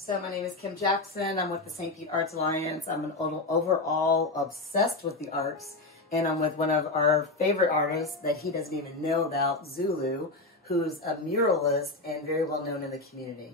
So my name is Kim Jackson. I'm with the St. Pete Arts Alliance. I'm an overall obsessed with the arts, and I'm with one of our favorite artists that he doesn't even know about, Zulu, who's a muralist and very well known in the community.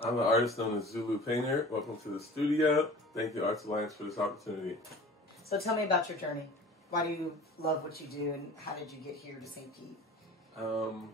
I'm an artist known as Zulu Painter. Welcome to the studio. Thank you, Arts Alliance, for this opportunity. So tell me about your journey. Why do you love what you do, and how did you get here to St. Pete? Um,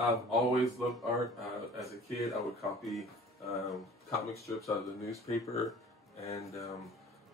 I've always loved art. Uh, as a kid, I would copy um, comic strips out of the newspaper, and um,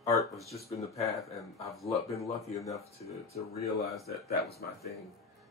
art has just been the path. And I've been lucky enough to, to realize that that was my thing.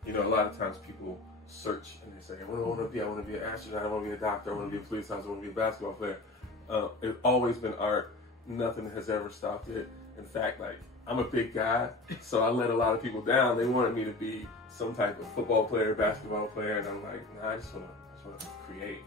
You know, a lot of times people search and they say, "What do I want to be? I want to be an astronaut. I want to be a doctor. I want to be a police officer. I want to be a basketball player." Uh, it's always been art. Nothing has ever stopped it. In fact, like I'm a big guy, so I let a lot of people down. They wanted me to be some type of football player, basketball player, and I'm like, nah, I just want to, create.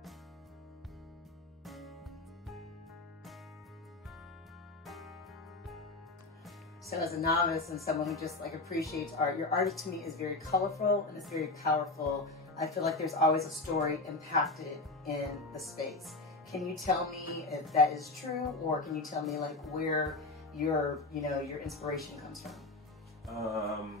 So as a novice and someone who just like appreciates art, your art to me is very colorful and it's very powerful. I feel like there's always a story impacted in the space. Can you tell me if that is true or can you tell me like where your, you know, your inspiration comes from? Um,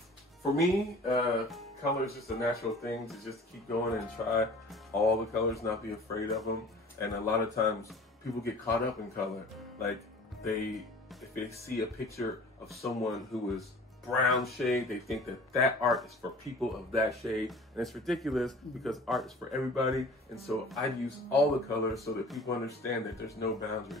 for me, uh, color is just a natural thing to just keep going and try all the colors, not be afraid of them. And a lot of times people get caught up in color. Like they, if they see a picture of someone who is brown shade, they think that that art is for people of that shade. And it's ridiculous because art is for everybody. And so I use all the colors so that people understand that there's no boundaries.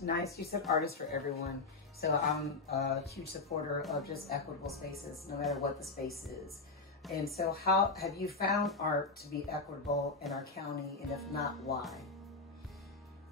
Nice. You said art is for everyone. So I'm a huge supporter of just equitable spaces, no matter what the space is. And so how have you found art to be equitable in our county? And if not, why?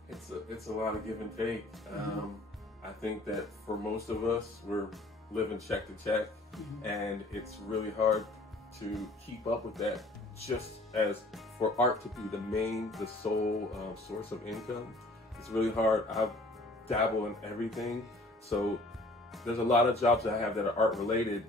It's a, it's a lot of give and take. Mm-hmm. Um, I think that for most of us, we're living check to check, mm-hmm. and it's really hard to keep up with that. Just as for art to be the main, the sole uh, source of income, it's really hard. I've dabbled in everything, so there's a lot of jobs that I have that are art related,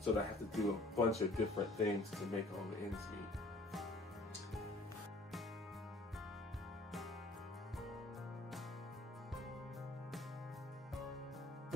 so that I have to do a bunch of different things to make all the ends meet.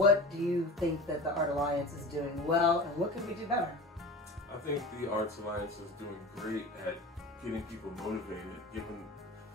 What do you think that the Art Alliance is doing well, and what can we do better? I think the Arts Alliance is doing great at getting people motivated, giving,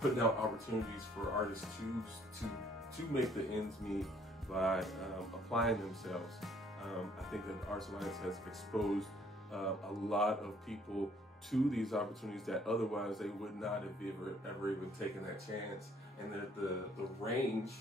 putting out opportunities for artists to to to make the ends meet by um, applying themselves. Um, I think that the Arts Alliance has exposed uh, a lot of people to these opportunities that otherwise they would not have ever ever even taken that chance, and that the, the range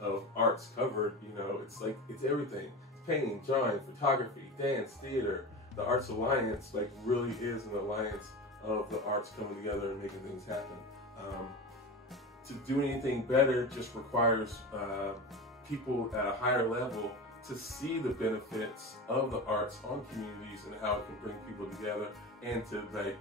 of arts covered. You know, it's like it's everything: painting, drawing, photography, dance, theater. The Arts Alliance like really is an alliance of the arts coming together and making things happen. Um, to do anything better just requires uh, people at a higher level to see the benefits of the arts on communities and how it can bring people together and to like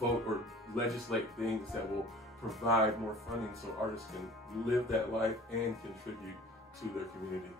vote or legislate things that will provide more funding so artists can live that life and contribute to their communities.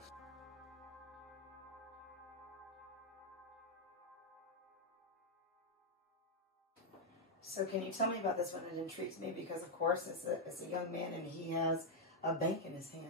So can you tell me about this one? It intrigues me because, of course, it's a, it's a young man and he has a bank in his hand.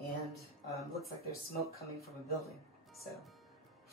And um, looks like there's smoke coming from a building. So.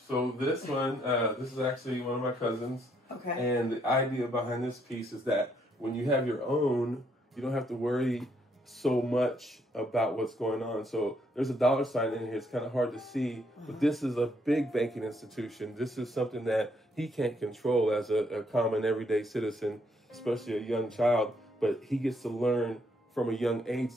So this one, uh, this is actually one of my cousins. Okay. And the idea behind this piece is that when you have your own, you don't have to worry so much about what's going on. So there's a dollar sign in here. It's kind of hard to see, but mm-hmm. this is a big banking institution. This is something that he can't control as a, a common everyday citizen, especially a young child. But he gets to learn from a young age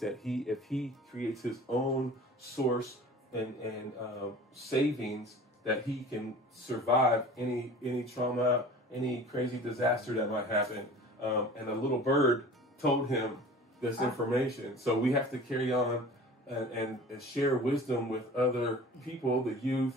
that he, if he creates his own source and and uh, savings, that he can survive any any trauma, any crazy disaster that might happen um, and a little bird told him this ah. information. So we have to carry on and, and, and, share wisdom with other people, the youth,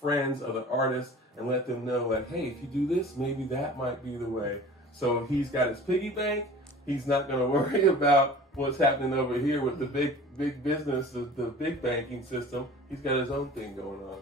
friends, other artists, and let them know that, hey, if you do this, maybe that might be the way. So he's got his piggy bank. He's not going to worry about what's happening over here with the big big business, the, the big banking system. He's got his own thing going on.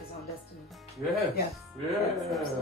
His own destiny. Yes. Yes. Yeah. Yes,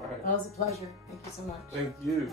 All right. Well, it was a pleasure. Thank you so much. Thank you.